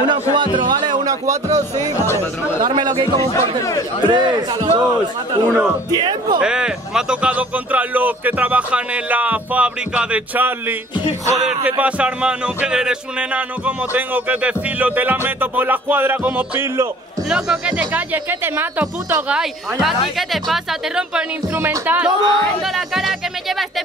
Una cuatro, ¿vale? Una cuatro, sí, vale. Darme lo que hay como un portero. Tres, dos, uno. ¡Tiempo! Eh, me ha tocado contra los que trabajan en la fábrica de Charlie. Joder, ¿qué pasa, hermano? Que eres un enano, como tengo que decirlo. Te la meto por la cuadra como pilo. Loco, que te calles, que te mato, puto gay. ¿A ti qué te pasa? Te rompo el instrumental. Viendo la cara que me lleva este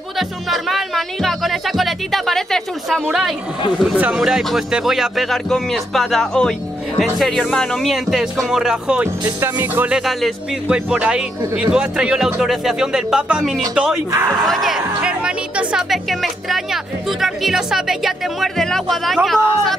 puto subnormal, maniga. Con esa coletita pareces un samurái. Un samurái, pues te voy a pegar con mi espada hoy. En serio, hermano, mientes como Rajoy. Está mi colega el Speedway por ahí. Y tú has traído la autorización del Papa Minitoy. Oye, hermanito, sabes que me extraña. Tú tranquilo, sabes, ya te muerde la guadaña. ¿Sabes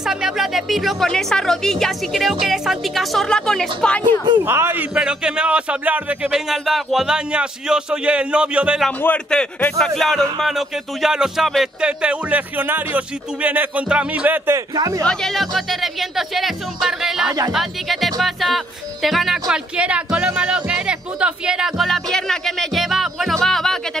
Me hablas de Pirlo con esa rodilla. Si creo que eres anticasorla con España. Ay, pero ¿qué me vas a hablar de que venga el da guadaña si yo soy el novio de la muerte? Está claro, hermano, que tú ya lo sabes. Tete, un legionario. Si tú vienes contra mí, vete. Oye, loco, te reviento si eres un parguela. ¿A ti qué te pasa? Te gana cualquiera. Con lo malo que eres, puto fiera. Con la pierna que me lleva. Bueno, va, va, que te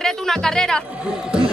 reto una carrera.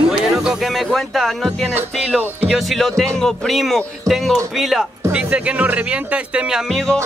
Oye, loco, ¿qué me cuentas? No tiene estilo. Y yo sí lo tengo, primo. Tengo pila. Dice que nos revienta este mi amigo.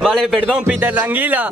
Vale, perdón, Peter Languila.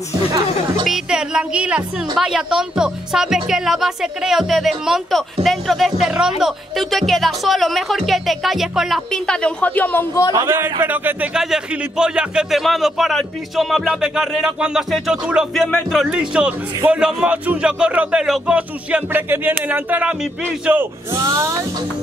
Peter, Languilas, mm, vaya tonto. Sabes que en la base creo te desmonto. Dentro de este rondo, tú te quedas solo. Mejor que te calles con las pintas de un jodido mongol. A ver, pero que te calles, gilipollas, que te mando para el piso. Me hablas de carrera cuando has hecho tú los 100 metros lisos. Con los mochus yo corro de los gosus siempre que vienen a entrar a mi piso.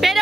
Pero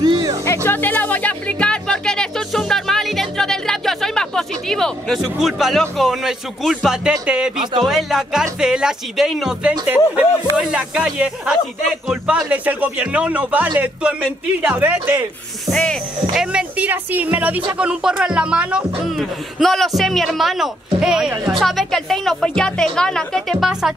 Eso te lo voy a explicar porque eres un subnormal y dentro del rap yo soy más positivo. No es su culpa, loco, no es su culpa, tete. He visto en la cárcel así de inocentes. He visto en la calle así de culpables. El gobierno no vale, tú es mentira, vete. Eh, es mentira si me lo dice con un porro en la mano. Mm, no lo sé, mi hermano. Eh, sabes que el Teino pues ya te gana. ¿Qué te pasa,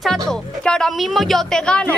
chato? Que ahora mismo yo te gano.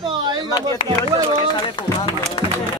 Vamos, huevos.